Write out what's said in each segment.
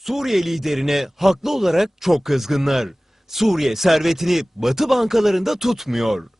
Suriye liderine haklı olarak çok kızgınlar. Suriye servetini Batı bankalarında tutmuyor.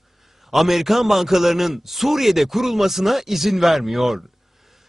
Amerikan bankalarının Suriye'de kurulmasına izin vermiyor.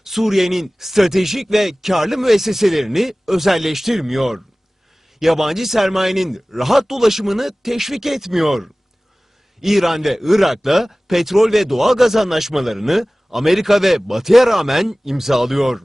Suriye'nin stratejik ve karlı müesseselerini özelleştirmiyor. Yabancı sermayenin rahat dolaşımını teşvik etmiyor. İran ve Irak'la petrol ve doğalgaz anlaşmalarını Amerika ve Batı'ya rağmen imzalıyor.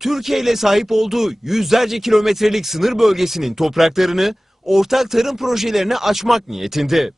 Türkiye ile sahip olduğu yüzlerce kilometrelik sınır bölgesinin topraklarını ortak tarım projelerine açmak niyetinde.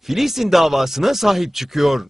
Filistin davasına sahip çıkıyor.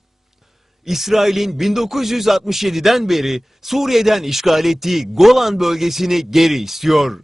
İsrail'in 1967'den beri Suriye'den işgal ettiği Golan bölgesini geri istiyor.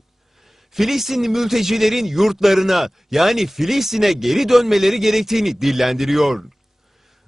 Filistinli mültecilerin yurtlarına yani Filistin'e geri dönmeleri gerektiğini dillendiriyor.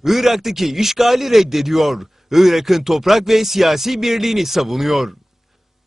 Irak'taki işgali reddediyor. Irak'ın toprak ve siyasi birliğini savunuyor.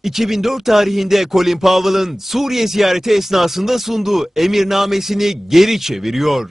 2004 tarihinde Colin Powell'ın Suriye ziyareti esnasında sunduğu emirnamesini geri çeviriyor.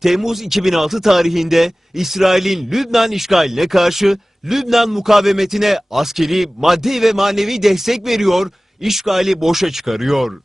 Temmuz 2006 tarihinde İsrail'in Lübnan işgaline karşı Lübnan mukavemetine askeri, maddi ve manevi destek veriyor, işgali boşa çıkarıyor.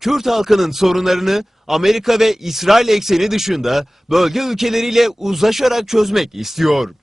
Kürt halkının sorunlarını Amerika ve İsrail ekseni dışında bölge ülkeleriyle uzlaşarak çözmek istiyor.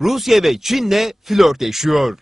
Rusya ve Çin'le flörtleşiyor.